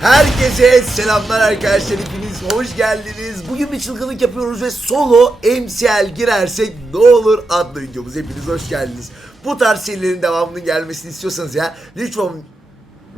Herkese selamlar arkadaşlar hepiniz hoş geldiniz. Bugün bir çılgınlık yapıyoruz ve solo MCL girersek ne olur adlı videomuz. Hepiniz hoş geldiniz. Bu tarz serilerin devamının gelmesini istiyorsanız ya lütfen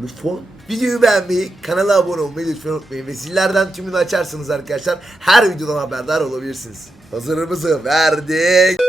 Lütfen videoyu beğenmeyi, kanala abone olmayı lütfen unutmayın ve zillerden tümünü açarsanız arkadaşlar her videodan haberdar olabilirsiniz. Hazırımızı verdik.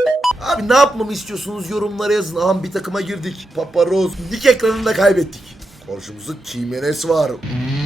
Abi ne yapmamı istiyorsunuz yorumlara yazın. Aha bir takıma girdik. Paparoz. Lig ekranında kaybettik. Karşımızda Jimenez var. Hmm.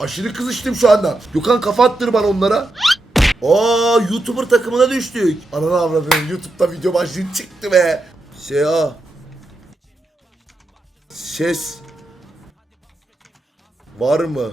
Aşırı kızıştım şu anda. Gökhan kafa attır bana onlara. Aa YouTuber takımına düştük. Ananı avradını YouTube'da video başlığı çıktı be. Seha. Ses. Var mı?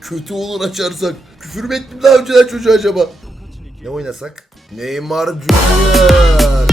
Kötü olur açarsak. Küfür mü ettim daha önceden çocuğa acaba? Ne oynasak? Neymar Junior.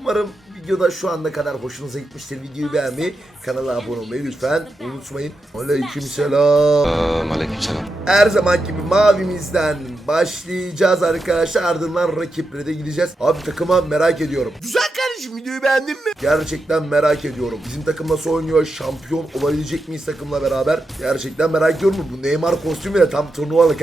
Umarım videoda şu anda kadar hoşunuza gitmiştir. Videoyu beğenmeyi, kanala abone olmayı lütfen unutmayın. Aleykümselam. Aleykümselam. Her zaman gibi mavimizden başlayacağız arkadaşlar. Ardından rakiplere de gideceğiz. Abi takıma merak ediyorum. Güzel kardeşim videoyu beğendin mi? Gerçekten merak ediyorum. Bizim takım nasıl oynuyor? Şampiyon olabilecek miyiz takımla beraber? Gerçekten merak ediyorum. Bu Neymar kostümü de tam turnuvalık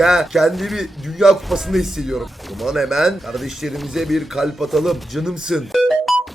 ha. Kendimi bir dünya kupasında hissediyorum. O zaman hemen kardeşlerimize bir kalp atalım. Canımsın.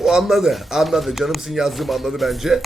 O anladı. Anladı. Canımsın yazdığımı anladı bence.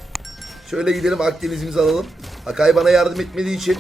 Şöyle gidelim Akdeniz'imizi alalım. Akay bana yardım etmediği için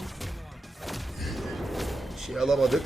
şey alamadık.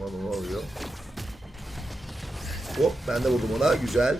Ulan ne oluyor? Hop ben de vurdum ona. Güzel.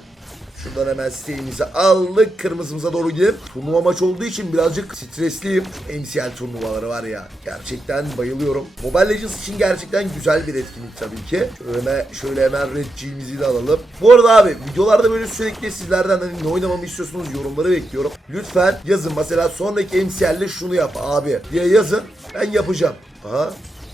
Şuradan hemen siteğimizi aldık. Kırmızımıza doğru gidelim. Turnuva maç olduğu için birazcık stresliyim. MCL turnuvaları var ya. Gerçekten bayılıyorum. Mobile Legends için gerçekten güzel bir etkinlik tabii ki. Şöyle, şöyle hemen Red G'mizi de alalım. Bu arada abi videolarda böyle sürekli sizlerden hani ne oynamamı istiyorsunuz yorumları bekliyorum. Lütfen yazın. Mesela sonraki MCL'de şunu yap abi diye yazın. Ben yapacağım. Aha.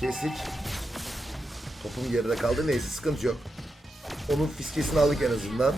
Kestik. Topum geride kaldı. Neyse sıkıntı yok. Onun fiskesini aldık en azından.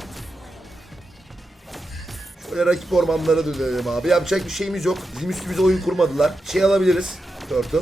Şöyle rakip ormanlara dönelim abi. Yapacak bir şeyimiz yok. Bizim üstümüze oyun kurmadılar. Şey alabiliriz. Turtle.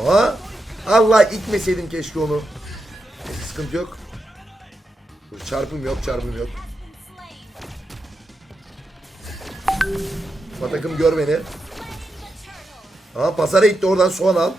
Aha. Allah itmeseydim keşke onu. Neyse, sıkıntı yok. Dur, çarpım yok, çarpım yok. Batakım gör beni. Aha pazara gitti oradan soğan al.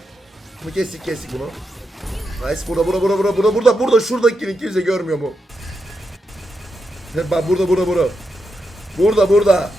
Bunu kestik kestik bunu. Nice burada burada burada burada burada burada burada şuradakini kimse görmüyor mu? Bak burada burada burada. Burada burada.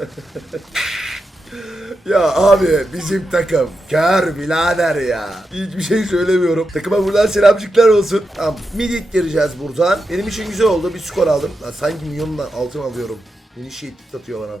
ya abi bizim takım kar birader ya. Hiçbir şey söylemiyorum. Takıma buradan selamcıklar olsun. Tamam midit gireceğiz buradan. Benim için güzel oldu. Bir skor aldım. Lan sanki milyonla altın alıyorum. Beni şey atıyor bana.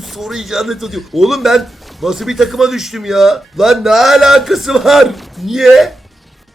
Soru işaret atıyor. Oğlum ben nasıl bir takıma düştüm ya? Lan ne alakası var? Niye?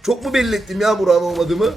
Çok mu belli ettim ya Muran olmadığımı?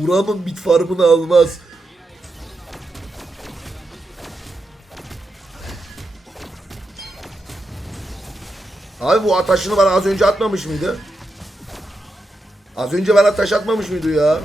Muran'ın bit farmını almaz. Abi bu ataşını bana az önce atmamış mıydı? Az önce bana taş atmamış mıydı ya?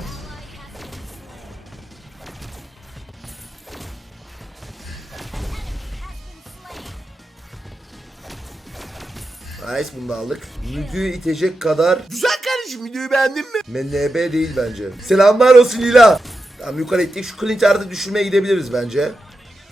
Nice bunu da aldık. Videoyu itecek kadar... Güzel kardeşim videoyu beğendin mi? MNB değil bence. Selamlar olsun Lila. Tamam yukarı ettik. Şu Clint artık düşürmeye gidebiliriz bence.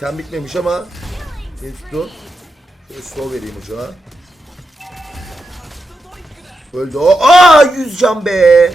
Tam bitmemiş ama. Beni tuttu. Şöyle slow vereyim ucuna. Öldü o. Aa 100 can be.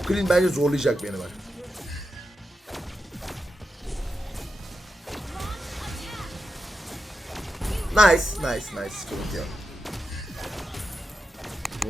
O Clint bence zorlayacak beni bak. Nice, nice, nice. Sıkıntı yok.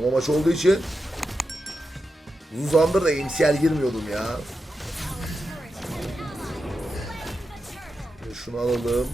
Bu maç olduğu için uzun zamandır da MCL girmiyordum ya. Şunu alalım.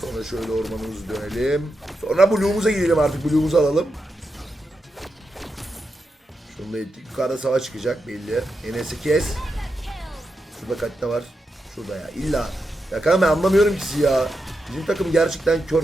Sonra şöyle ormanımızı dönelim. Sonra Blue'umuza gidelim artık. Blue'umuzu alalım. Şunu da ettik. Yukarıda savaş çıkacak belli. Enes'i kes. Şurada kaçta var? Şurada ya. İlla. Ya kanka ben anlamıyorum ki ya. Bizim takım gerçekten kör.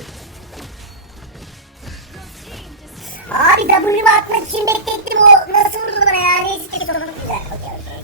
Abi W'mu atmak için beklettim o nasıl vurdu bana ya neyse ki sonunda güzel. Okey okey.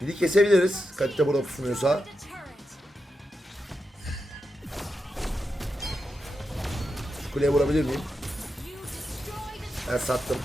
Midi kesebiliriz. Kaçta burada pusunuyorsa. Kuleye vurabilir miyim? Ben sattım.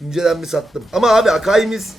İnceden bir sattım. Ama abi Akai'miz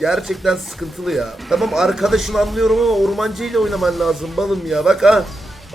gerçekten sıkıntılı ya. Tamam arkadaşını anlıyorum ama ormancı ile oynaman lazım balım ya. Bak ha.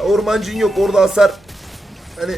Ormancın yok orada hasar. Hani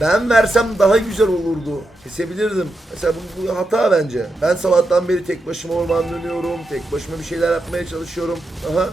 ben versem daha güzel olurdu. Kesebilirdim. Mesela bu, bu hata bence. Ben sabahtan beri tek başıma orman dönüyorum. Tek başıma bir şeyler yapmaya çalışıyorum. Aha.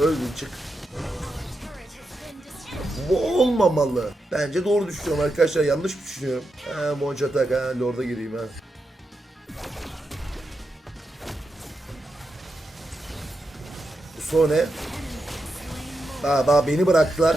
Öldün çık. Bu olmamalı. Bence doğru düşünüyorum arkadaşlar. Yanlış mı düşünüyorum? Ha Monç atak ha. Lord'a gireyim. Bu ne? Daha daha beni bıraktılar.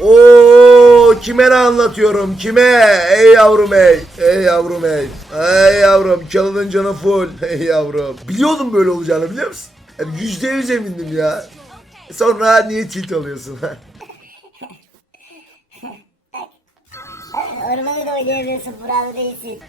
Oo kime ne anlatıyorum kime? Ey yavrum ey. Ey yavrum ey. Ey yavrum çalının canı full. Ey yavrum. Biliyordum böyle olacağını biliyor musun? Yani yüzde yüz emindim ya. Sonra niye tilt alıyorsun? Ormanı da oynayamıyorsun. Buralı değilsin.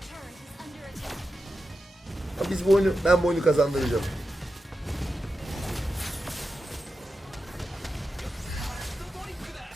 Biz bu oyunu, ben bu oyunu kazandıracağım.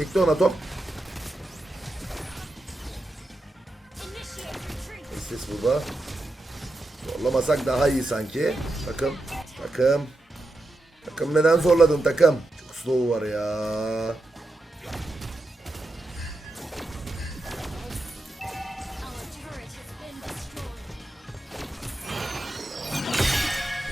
Sekti ona top. Ses burada. Zorlamasak daha iyi sanki. Takım. Takım. Takım neden zorladın takım? Çok slow var ya.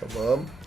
Tamam.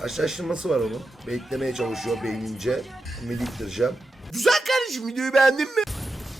Taşlaştırması var onun. Beklemeye çalışıyor beynince. Milli ittireceğim. Güzel kardeşim videoyu beğendin mi?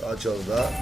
Açalım da.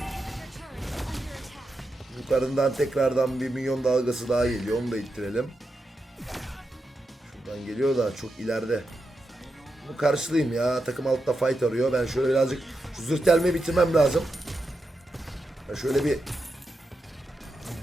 Yukarıdan tekrardan bir milyon dalgası daha geliyor. Onu da ittirelim. Şuradan geliyor da çok ileride. Bu karşılayayım ya. Takım altta fight arıyor. Ben şöyle birazcık şu zırh delmeyi bitirmem lazım. Ben şöyle bir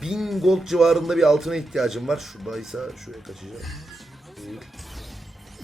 1000 gold civarında bir altına ihtiyacım var. Şuradaysa şuraya kaçacağım.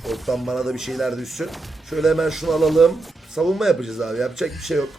Gold'dan bana da bir şeyler düşsün. Şöyle hemen şunu alalım. Savunma yapacağız abi. Yapacak bir şey yok.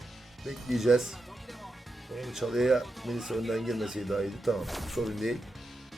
Bekleyeceğiz. Sonra çalıya Melisa önden girmeseydi daha iyiydi. Tamam. Sorun değil.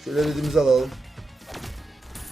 Şöyle redimizi alalım.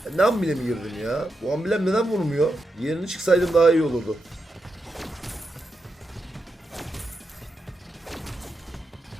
Ya ne ambile mi girdim ya? Bu ambilem neden vurmuyor? Yerini çıksaydım daha iyi olurdu.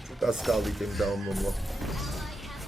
Çok az kaldı itemi tamamlamama.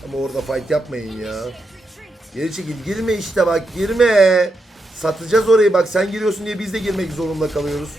Ama orada fight yapmayın ya. Geri çekil. Girme işte bak girme. Satacağız orayı bak sen giriyorsun diye biz de girmek zorunda kalıyoruz.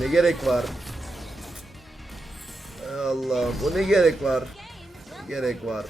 Ne gerek var? Allah bu ne gerek var? Gerek var?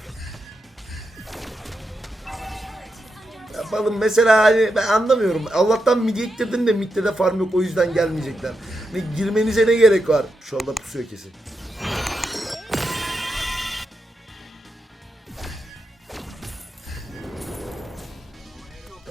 Yapalım mesela hani ben anlamıyorum. Allah'tan midi ittirdin de midde de farm yok o yüzden gelmeyecekler. Ne girmenize ne gerek var? Şu anda pusuyor kesin.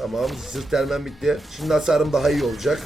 Tamam zırt delmem bitti. Şimdi hasarım daha iyi olacak.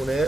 Bu ne?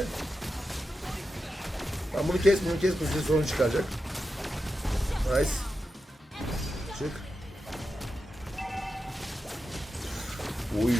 Ben bunu kes, bunu kes, bu size sorun çıkaracak. Nice. Çık. Oy.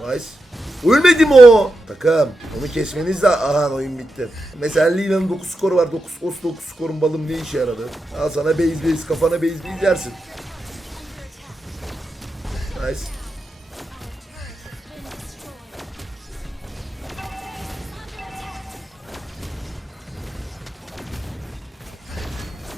Nice. Ölmedi mi o? Takım. Onu kesmeniz de aha oyun bitti. Mesela Lina'nın 9 skoru var. 9 os 9 skorun balım ne işe yaradı? Al sana base base kafana base base yersin. Nice.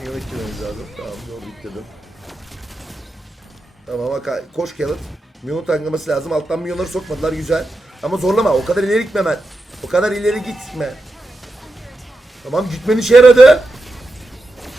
Yol ittirmemiz lazım. Tamam yol bitirdim. Tamam bak koş Khaled. Minyonu tanklaması lazım. Alttan minyonları sokmadılar güzel. Ama zorlama o kadar ileri gitme hemen. O kadar ileri gitme. Tamam gitmen işe yaradı.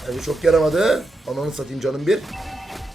Bence çok yaramadı. Ananı satayım canım bir.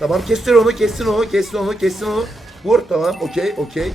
Tamam kestin onu kestin onu kestin onu kestin onu. Vur tamam okey okey.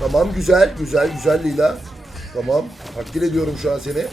Tamam güzel güzel güzel Lila. Tamam takdir ediyorum şu an seni.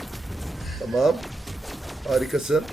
Tamam. Harikasın.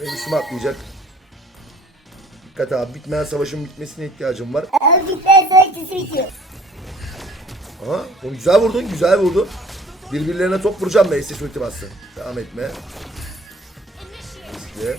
Benim üstüme atlayacak. Dikkat abi bitmeyen savaşın bitmesine ihtiyacım var. Öldükten sonra küsür bitiyor. Aha onu güzel vurdun güzel vurdun. Birbirlerine top vuracağım da SS ulti bastı. Devam etme. Riskli.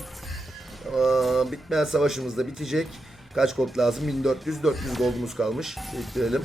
Tamam bitmeyen savaşımız da bitecek. Kaç gold lazım? 1400 400 goldumuz kalmış. Bitirelim.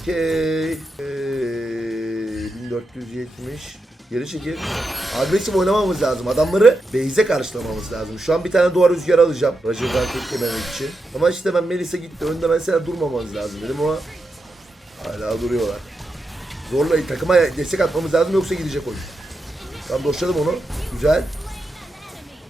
Okey. Ee, 1470 Geri çekil. Agresif oynamamız lazım. Adamları base'e karşılamamız lazım. Şu an bir tane duvar rüzgarı alacağım. Roger'dan teklememek için. Ama işte ben Melisa gitti. Önde mesela durmamamız lazım dedim ama hala duruyorlar. Zorla takıma destek atmamız lazım yoksa gidecek oyun. Tamam doşladım onu. Güzel.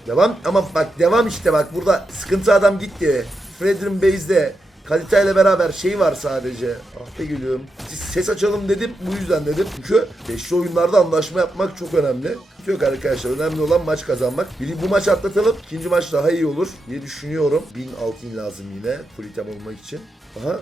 Devam ama bak devam işte bak burada sıkıntı adam gitti. Fredrin base'de Kalita ile beraber şey var sadece. Ah be gülüyorum. Ses açalım dedim bu yüzden dedim. Çünkü beşli oyunlarda anlaşma yapmak çok önemli. Yok arkadaşlar önemli olan maç kazanmak. Bir, bu maçı atlatalım. İkinci maç daha iyi olur diye düşünüyorum. 1000 altın lazım yine full item olmak için. Aha.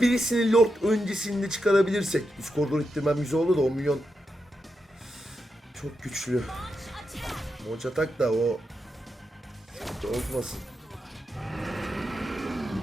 Birisini Lord öncesinde çıkarabilirsek. Üst koridor ittirmem güzel olur da 10 milyon çok güçlü. Monç atak da o olmasın.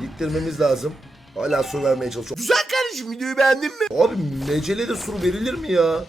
Biriktirmemiz lazım. Hala sur vermeye çalışıyor. Güzel kardeşim videoyu beğendin mi? Abi mecele de sur verilir mi ya?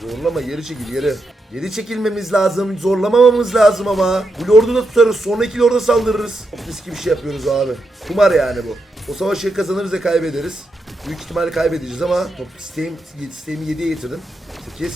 Zorlama geri çekil geri. Geri çekilmemiz lazım. Zorlamamamız lazım ama. Bu lordu da tutarız. Sonraki lorda saldırırız. Çok riskli bir şey yapıyoruz abi. Kumar yani bu. O savaşı kazanırız ve kaybederiz. Büyük ihtimalle kaybedeceğiz ama top isteğim, isteğimi 7'ye getirdim. 8.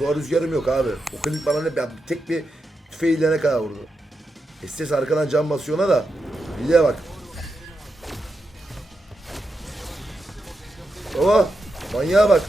Doğa rüzgarım yok abi. O klinik bana ne ya tek bir tüfeğiyle ne kadar vurdu. Estes arkadan cam basıyor ona da. Bileğe bak. Baba manyağa bak.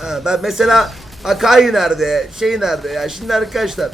Ha, ben mesela Akai nerede? Şey nerede? Ya şimdi arkadaşlar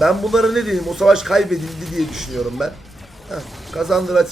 ben bunlara ne diyeyim? O savaş kaybedildi diye düşünüyorum ben. Heh, kazandır hadi.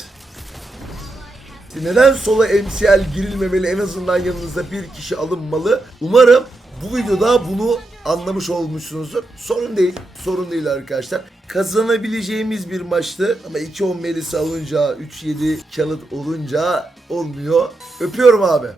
Neden sola MCL girilmemeli en azından yanınızda bir kişi alınmalı. Umarım bu videoda bunu anlamış olmuşsunuzdur. Sorun değil. Sorun değil arkadaşlar. Kazanabileceğimiz bir maçtı. Ama 2-10 Melisa alınca 3-7 Khaled olunca olmuyor. Öpüyorum abi.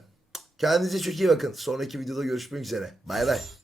Kendinize çok iyi bakın. Sonraki videoda görüşmek üzere. Bay bay.